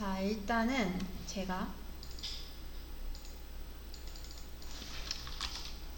자, 일단은 제가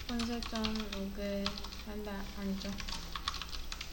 본설정 로그 한다 아니죠.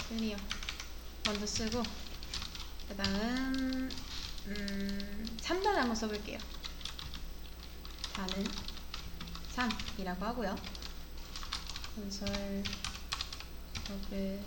클리어 먼저 쓰고 그 다음 음, 3단을 한번 써볼게요. 단은 3이라고 하고요. 건설 로그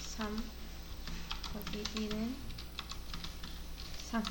3 거기 1은 3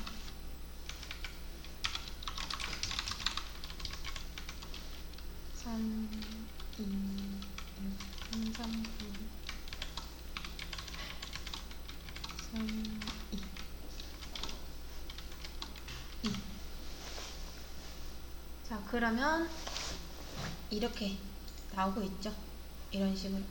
3 2 6 3 3 9 3 2 2 자, 그러면 이렇게 나오고 있죠. 이런 식으로.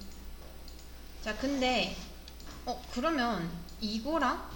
자, 근데 어, 그러면 이거랑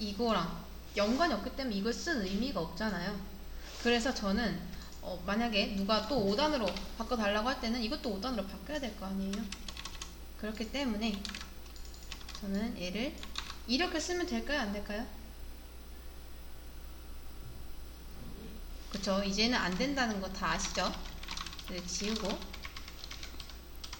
이거랑 연관이 없기 때문에 이걸 쓴 의미가 없잖아요. 그래서 저는 어, 만약에 누가 또 5단으로 바꿔달라고 할 때는 이것도 5단으로 바꿔야 될 거 아니에요. 그렇기 때문에 저는 얘를 이렇게 쓰면 될까요? 안 될까요? 그쵸. 이제는 안 된다는 거 다 아시죠? 네, 지우고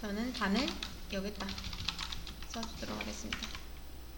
저는 단을 여기다 써주도록 하겠습니다.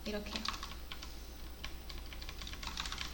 이렇게요.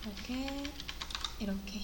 이렇게 이렇게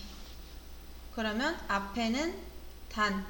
그러면 앞에는 단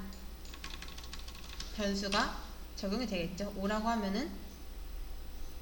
변수가 적용이 되겠죠. 5라고 하면은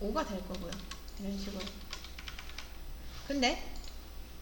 5가 될 거고요. 이런 식으로. 근데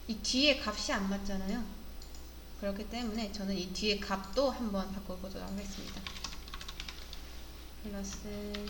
이 뒤에 값이 안 맞잖아요. 그렇기 때문에 저는 이 뒤에 값도 한번 바꿔보도록 하겠습니다. 플러스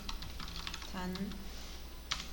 단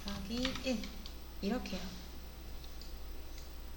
곱하기 1 이렇게요.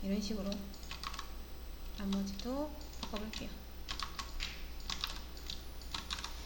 이런 식으로 나머지도 바꿔볼게요.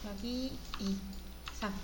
여기 2, 3.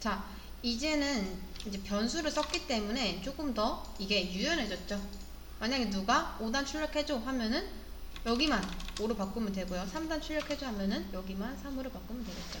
자, 이제는 이제 변수를 썼기 때문에 조금 더 이게 유연해졌죠. 만약에 누가 5단 출력해줘 하면은 여기만 5로 바꾸면 되고요. 3단 출력해줘 하면은 여기만 3으로 바꾸면 되겠죠.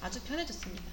아주 편해졌습니다.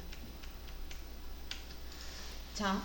자,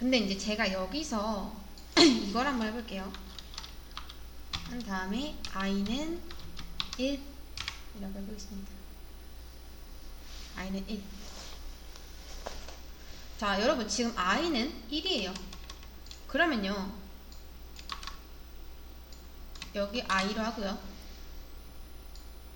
근데 이제 제가 여기서 이걸 한번 해볼게요. 한 다음에 i는 1 이라고 해보겠습니다. i는 1. 자, 여러분 지금 i는 1이에요. 그러면요. 여기 i로 하고요.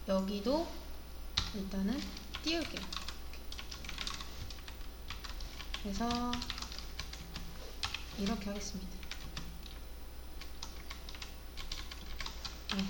여기도 일단은 띄울게요. 그래서 이렇게 하겠습니다. 네.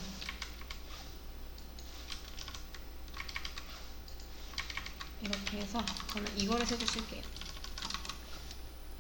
이렇게 해서 저는 이거를 세고 쓸게요.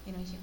이런 식으로.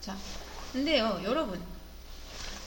자, 근데요, 여러분.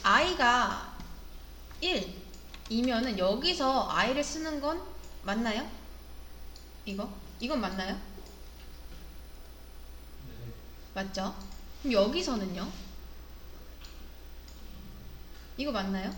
i가 1 이면은 여기서 i를 쓰는 건 맞나요? 이거? 이건 맞나요? 네. 맞죠? 그럼 여기서는요? 이거 맞나요?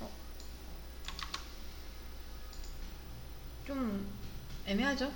어. 좀 애매하죠?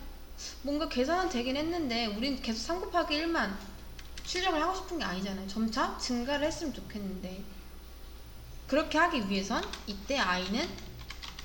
뭔가 계산은 되긴 했는데 우린 계속 3 곱하기 1만 출력을 하고 싶은 게 아니잖아요. 점차 증가를 했으면 좋겠는데 그렇게 하기 위해선 이때 i는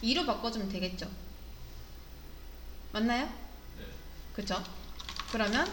2로 바꿔주면 되겠죠. 맞나요? 네. 그쵸? 그러면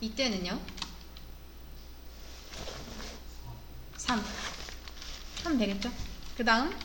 이때는요? 3 하면 되겠죠? 그 다음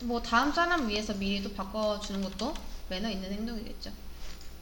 뭐 다음 사람 위해서 미리 또 바꿔주는 것도 매너 있는 행동이겠죠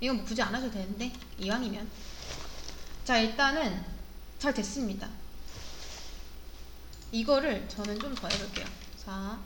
이건 뭐 굳이 안 하셔도 되는데 이왕이면 자 일단은 잘 됐습니다 이거를 저는 좀 더 해볼게요. 4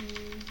1 2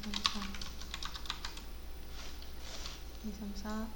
3 4 2 3 4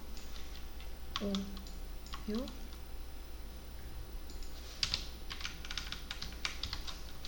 5 6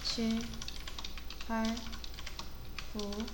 7 8 9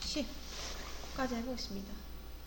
10 까지 해보겠습니다.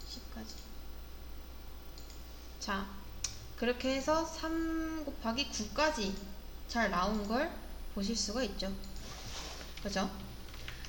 10까지. 자, 그렇게 해서 3 곱하기 9까지 잘 나온 걸 보실 수가 있죠. 그죠?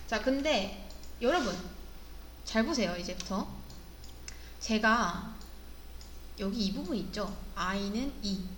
자, 근데 여러분, 잘 보세요, 이제부터. 제가 여기 이 부분 있죠? i는 2.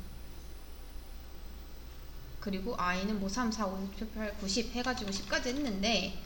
그리고 i는 뭐 3, 4, 5, 6, 7, 8, 9, 10 해가지고 10까지 했는데,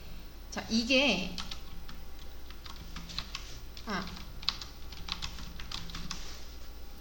자, 이게, 아,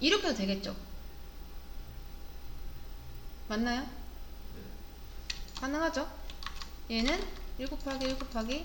이렇게 해도 되겠죠? 맞나요? 가능하죠? 얘는 1 곱하기 1 곱하기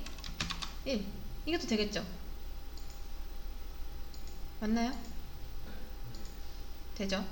1 이것도 되겠죠? 맞나요? 되죠?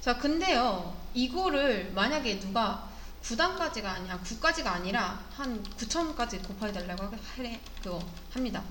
자 근데요 이거를 만약에 누가 9단까지가 아니야 9까지가 아니라 한 9천까지 곱하기 달라고 하- 하래 그거 합니다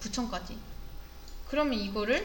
9천까지 그러면 이거를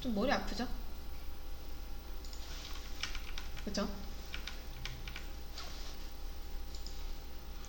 좀 머리 아프죠? 그죠?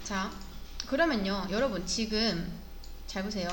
자, 그러면요, 여러분 지금 잘 보세요.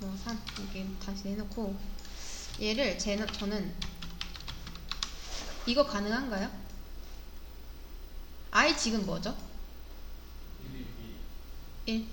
뭐 3, 이게 다시 내놓고 얘를 제, 저는 이거 가능한가요? i 지금 뭐죠? 1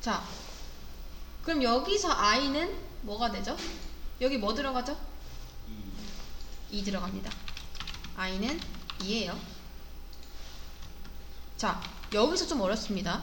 자, 그럼 여기서 i는 뭐가 되죠? 여기 뭐 들어가죠? 2 들어갑니다. i는 2예요. 자, 여기서 좀 어렵습니다.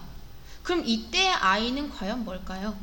그럼 이때 i는 과연 뭘까요?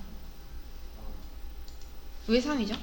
왜 3이죠?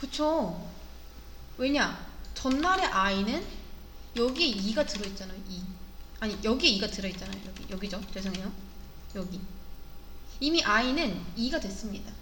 그쵸. 왜냐? 전날의 i는 여기에 2가 들어있잖아요. 2. 아니, 여기에 2가 들어있잖아요. 여기. 여기죠. 죄송해요. 여기. 이미 i는 2가 됐습니다.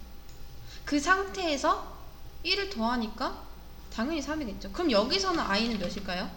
그 상태에서 1을 더하니까 당연히 3이겠죠. 그럼 여기서는 i는 몇일까요?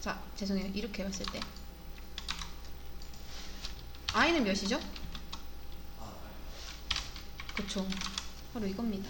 자, 죄송해요. 이렇게 봤을 때. i는 몇이죠? 그쵸. 바로 이겁니다.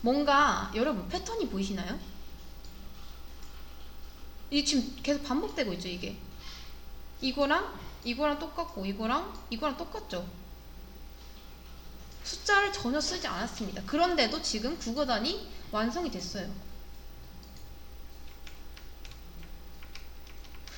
뭔가 여러분 패턴이 보이시나요? 이게 지금 계속 반복되고 있죠, 이게. 이거랑 이거랑 똑같고 이거랑 이거랑 똑같죠. 숫자를 전혀 쓰지 않았습니다. 그런데도 지금 국어단이 완성이 됐어요.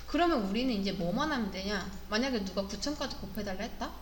그러면 우리는 이제 뭐만 하면 되냐? 만약에 누가 9천까지 곱해달라 했다?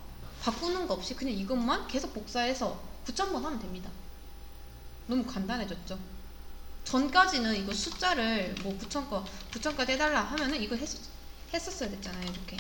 바꾸는 거 없이 그냥 이것만 계속 복사해서 9천번 하면 됩니다. 너무 간단해졌죠? 전까지는 이거 숫자를 뭐 9천 거, 9천까지 해달라 하면은 이거 했, 했었어야 됐잖아요. 이렇게.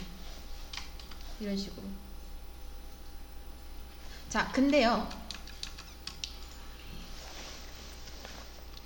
이런 식으로. 자, 근데요.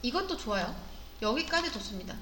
이것도 좋아요. 여기까지 좋습니다.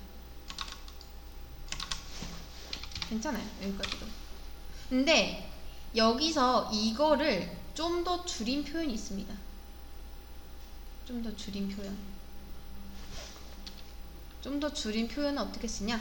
괜찮아요. 여기까지도. 근데 여기서 이거를 좀 더 줄인 표현이 있습니다. 좀 더 줄인 표현. 좀 더 줄인 표현은 어떻게 쓰냐?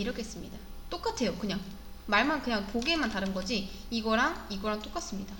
이렇게 씁니다. 똑같아요. 그냥 말만 그냥 보기에만 다른 거지 이거랑 이거랑 똑같습니다.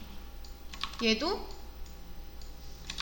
얘도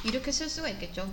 이렇게 쓸 수가 있겠죠.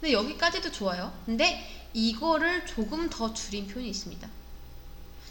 근데 여기까지도 좋아요. 근데 이거를 조금 더 줄인 표현이 있습니다.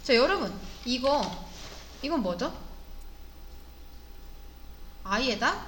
자, 여러분, 이거, 이건 뭐죠? i에다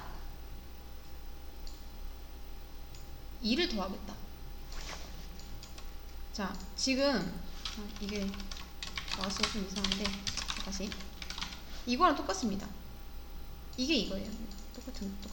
2를 더하겠다. 자, 지금, 아, 이게 마우스가 좀 이상한데, 다시. 이거랑 똑같습니다. 이게 이거예요. 똑같은 거.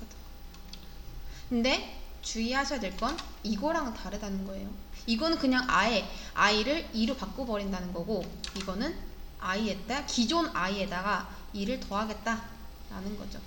근데 주의하셔야 될 건 이거랑은 다르다는 거예요. 이거는 그냥 아예 i를 2로 바꿔버린다는 거고 이거는 i에다 기존 i에다가 2를 더하겠다 라는 거죠.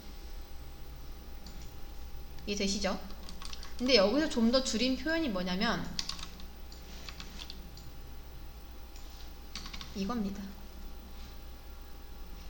이해되시죠? 근데 여기서 좀 더 줄인 표현이 뭐냐면 이겁니다.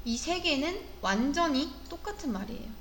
이 세 개는 완전히 똑같은 말이에요.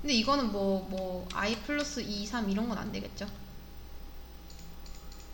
근데 이거는 뭐, 뭐, i 플러스 2, 3 이런 건 안 되겠죠?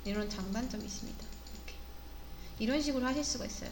이런 장단점이 있습니다. 이렇게. 이런 식으로 하실 수가 있어요.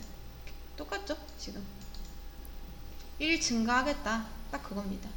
똑같죠? 지금. 1 증가하겠다. 딱 그겁니다.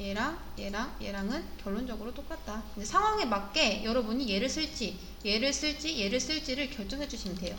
얘랑 얘랑 얘랑은 결론적으로 똑같다. 근데 상황에 맞게 여러분이 얘를 쓸지 얘를 쓸지 얘를 쓸지를 결정해 주시면 돼요.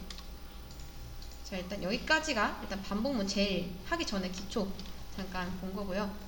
자 일단 여기까지가 일단 반복문 제일 하기 전에 기초 잠깐 본 거고요.